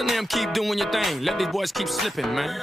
Listen to them keep doing your thing. Let these boys keep slipping, man.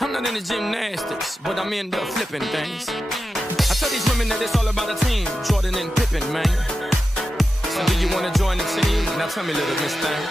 I'm not into gymnastics, but I'm into flipping things. I tell these women that it's all about a team. Jordan and Pippen, man. So do you wanna join the team? Now tell me, little miss thing.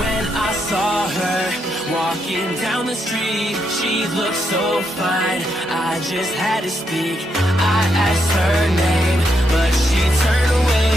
When I saw her walking down the street, she looked so fine. I just had to speak. I asked her name, but she turned away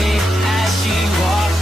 as she walked.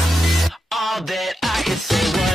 All that I could say was.